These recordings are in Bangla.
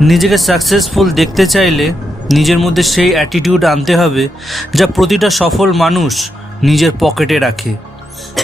নিজেকে সাকসেসফুল দেখতে চাইলে নিজের মধ্যে সেই অ্যাটিটিউড আনতে হবে যা প্রতিটা সফল মানুষ নিজের পকেটে রাখে।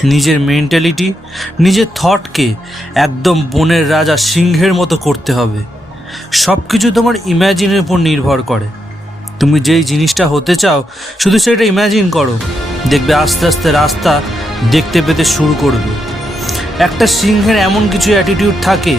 নিজের মেন্টালিটি নিজের থটকে একদম বনের রাজা সিংহের মতো করতে হবে। সব কিছু তোমার ইম্যাজিনের উপর নির্ভর করে। তুমি যেই জিনিসটা হতে চাও, শুধু সেটা ইম্যাজিন করো। দেখবে আস্তে আস্তে রাস্তা দেখতে পেতে শুরু করবে। একটা সিংহের এমন কিছু অ্যাটিটিউড থাকে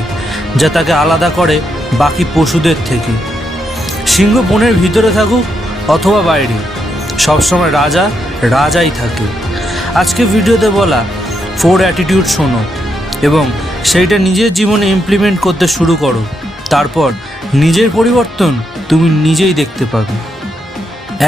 যা তাকে আলাদা করে বাকি পশুদের থেকে। সিংহ বনের ভিতরে থাকুক অথবা বাইরে, সবসময় রাজা রাজাই থাকে। আজকে ভিডিওতে বলা ফোর অ্যাটিটিউড শোনো এবং সেইটা নিজের জীবনে ইমপ্লিমেন্ট করতে শুরু করো। তারপর নিজের পরিবর্তন তুমি নিজেই দেখতে পাবে।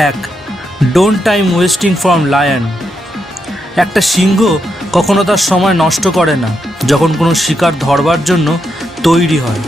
এক don't time wasting from lion একটা সিংহ কখনো তার সময় নষ্ট করে না, যখন কোনো শিকার ধরবার জন্য তৈরি হয়।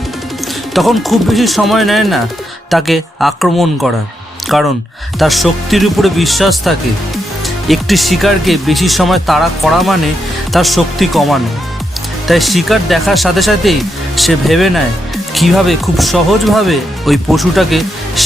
তখন খুব বেশি সময় নেয় না তাকে আক্রমণ করার, কারণ তার শক্তির উপরে বিশ্বাস থাকে। একটি শিকারকে বেশি সময় তাড়া করা মানে তার শক্তি কমানো। তাই শিকার দেখার সাথে সাথেই সে ভেবে নেয় কীভাবে খুব সহজভাবে ওই পশুটাকে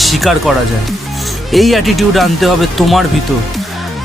শিকার করা যায়। এই অ্যাটিটিউড আনতে হবে তোমার ভিতর।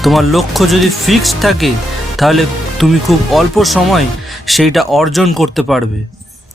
তোমার লক্ষ্য যদি ফিক্সড থাকে, তাহলে তুমি খুব অল্প সময় সেইটা অর্জন করতে পারবে।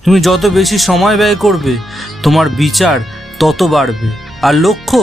তুমি যত বেশি সময় ব্যয় করবে, তোমার বিচার তত বাড়বে আর লক্ষ্য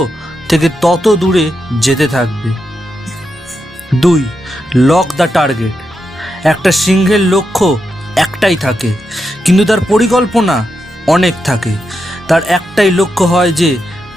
থেকে তত দূরে যেতে থাকবে। দুই লক দ্য টার্গেট একটা সিংহের লক্ষ্য একটাই থাকে, কিন্তু তার পরিকল্পনা অনেক থাকে। তার একটাই লক্ষ্য হয় যে,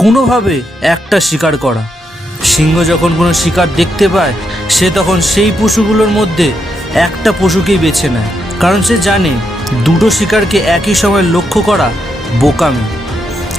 কোনোভাবে একটা শিকার করা। সিংহ যখন কোনো শিকার দেখতে পায়, সে তখন সেই পশুগুলোর মধ্যে একটা পশুকেই বেছে নেয়, কারণ সে জানে দুটো শিকারকে একই সময় লক্ষ্য করা বোকামি।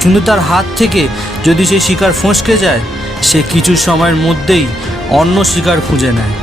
কিন্তু তার হাত থেকে যদি সেই শিকার ফসকে যায়, সে কিছু সময়ের মধ্যেই অন্য শিকার খুঁজে নেয়।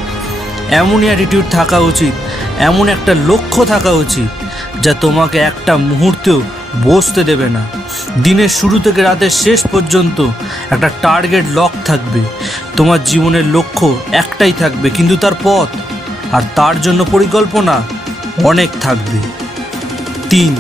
এমনই অ্যাটিটিউড থাকা উচিত, এমন একটা লক্ষ্য থাকা উচিত, যা তোমাকে একটা মুহূর্তেও বসতে দেবে না। দিনের শুরু থেকে রাতের শেষ পর্যন্ত একটা টার্গেট লক থাকবে। তোমার জীবনের লক্ষ্য একটাই থাকবে, কিন্তু তার পথ আর তার জন্য পরিকল্পনা অনেক থাকবে। তিন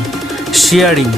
শেয়ারিং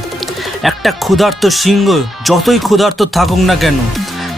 একটা ক্ষুধার্ত সিংহ যতই ক্ষুধার্ত থাকুক না কেন,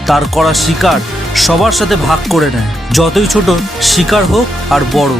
তার করা শিকার সবার সাথে ভাগ করে নেয়। যতই ছোট, শিকার হোক আর বড়,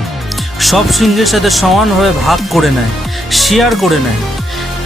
সব সিংহের সাথে সমানভাবে ভাগ করে নেয় শেয়ার করে নেয়।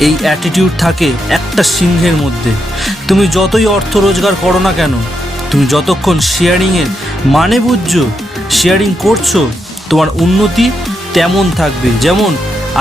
এই অ্যাটিটিউড থাকে একটা সিংহের মধ্যে। তুমি যতই অর্থ রোজগার করো না কেন, তুমি যতক্ষণ শেয়ারিংয়ের মানে বুঝছ শেয়ারিং করছ, তোমার উন্নতি তেমন থাকবে যেমন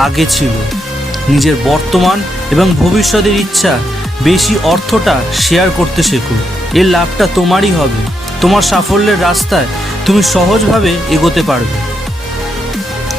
আগে ছিল। নিজের বর্তমান এবং ভবিষ্যতের ইচ্ছা বেশি অর্থটা শেয়ার করতে শেখো। এর লাভটা তোমারই হবে। তোমার সাফল্যের রাস্তায় তুমি সহজভাবে এগোতে পারবে।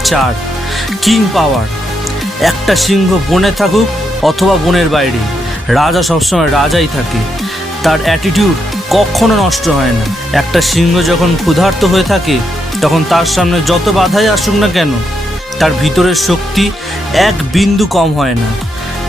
চার কিং পাওয়ার একটা সিংহ বনে থাকুক অথবা বনের বাইরে। রাজা সবসময় রাজাই থাকে। তার অ্যাটিটিউড কখনো নষ্ট হয় না। একটা সিংহ যখন ক্ষুধার্ত হয়ে থাকে, তখন তার সামনে যত বাধাই আসুক না কেন তার ভিতরের শক্তি এক বিন্দু কম হয় না।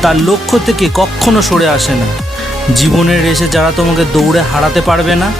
তার লক্ষ্য থেকে কখনো সরে আসে না। জীবনের রেসে যারা তোমাকে দৌড়ে হারাতে পারবে না,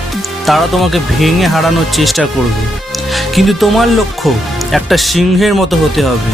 তারা তোমাকে ভেঙে হারানোর চেষ্টা করবে। কিন্তু তোমার লক্ষ্য একটা সিংহের মতো হতে হবে।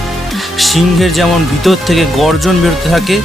সিংহের যেমন ভিতর থেকে গর্জন বেরোতে থাকে,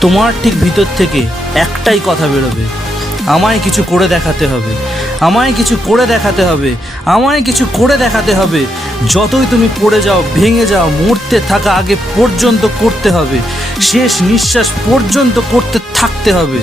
তোমার ঠিক ভিতর থেকে একটাই কথা বেরোবে। আমায় কিছু করে দেখাতে হবে। আমায় কিছু করে দেখাতে হবে। আমায় কিছু করে দেখাতে হবে। যতই তুমি পড়ে যাও, ভেঙে যাও, মরতে থাকা আগে পর্যন্ত করতে হবে। শেষ নিঃশ্বাস পর্যন্ত করতে থাকতে হবে।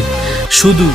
শুধু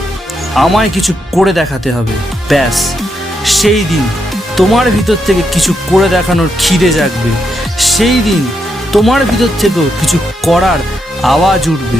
আমায় কিছু করে দেখাতে হবে। ব্যাস। সেই দিন তোমার ভিতর থেকে কিছু করে দেখানোর খিদে জাগবে। সেই দিন তোমার ভিতর থেকেও কিছু করার আওয়াজ উঠবে।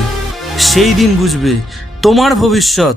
সেই দিন বুঝবে তোমার ভবিষ্যৎ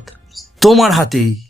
তোমার হাতেই।